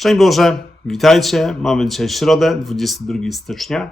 Szczęść Boże, witajcie. Mamy dzisiaj środę, 22 stycznia.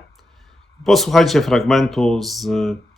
Posłuchajcie fragmentu z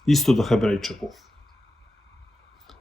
listu do Hebrajczyków.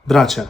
Bracia,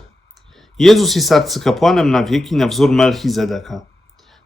Jezus jest arcykapłanem na wieki na wzór Melchizedeka.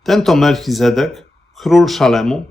Ten to Melchizedek, król Szalemu,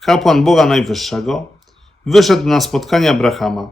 kapłan Boga Najwyższego, wyszedł na spotkanie Abrahama,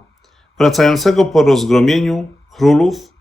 wracającego po rozgromieniu królów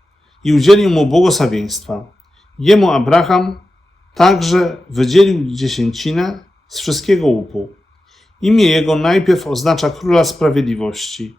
i udzielił mu błogosławieństwa. Jemu Abraham także wydzielił dziesięcinę z wszystkiego łupu. Imię jego najpierw oznacza króla sprawiedliwości,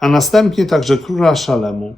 a następnie także króla szalemu.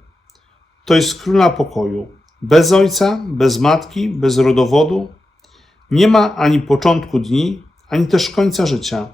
To jest króla pokoju. Bez ojca, bez matki, bez rodowodu. Nie ma ani początku dni, ani też końca życia.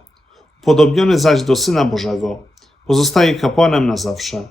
Upodobniony zaś do Syna Bożego, pozostaje kapłanem na zawsze.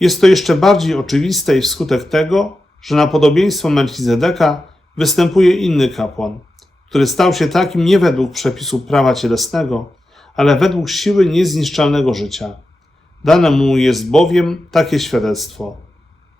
Jest to jeszcze bardziej oczywiste i wskutek tego, że na podobieństwo Melchizedeka występuje inny kapłan, który stał się takim nie według przepisu prawa cielesnego, ale według siły niezniszczalnego życia. Dane mu jest bowiem takie świadectwo.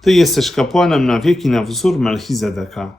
Ty jesteś kapłanem na wieki na wzór Melchizedeka.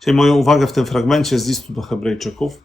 Dzisiaj moją uwagę w tym fragmencie z listu do Hebrajczyków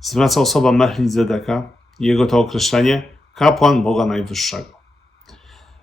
zwraca osoba Melchizedeka i jego to określenie kapłan Boga Najwyższego.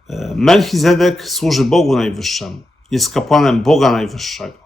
E, Melchizedek służy Bogu Najwyższemu, jest kapłanem Boga Najwyższego.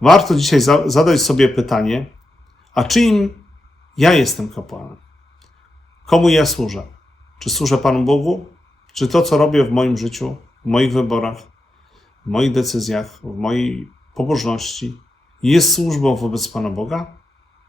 Warto dzisiaj za- zadać sobie pytanie, a czyim ja jestem kapłanem? Komu ja służę? Czy służę Panu Bogu? Czy to, co robię w moim życiu, w moich wyborach, w moich decyzjach, w mojej pobożności, jest służbą wobec Pana Boga?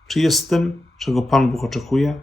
Czy jest tym, czego Pan Bóg oczekuje?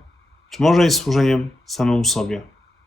Czy może jest służeniem samemu sobie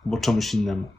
albo czemuś innemu?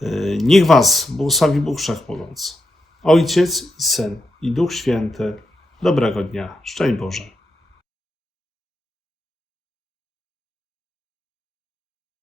Yy, Niech Was błogosławi Bóg Wszechmogący, Ojciec i Syn i Duch Święty. Dobrego dnia. Szczęść Boże.